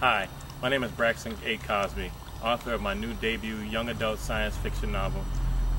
Hi, my name is Braxton A. Cosby, author of my new debut young adult science fiction novel,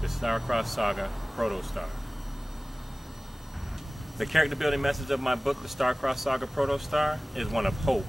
The Star-Crossed Saga Protostar. The character building message of my book, The Star-Crossed Saga Protostar, is one of hope.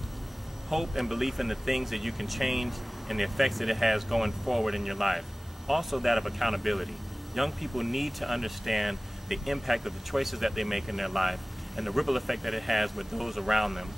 Hope and belief in the things that you can change and the effects that it has going forward in your life. Also that of accountability. Young people need to understand the impact of the choices that they make in their life and the ripple effect that it has with those around them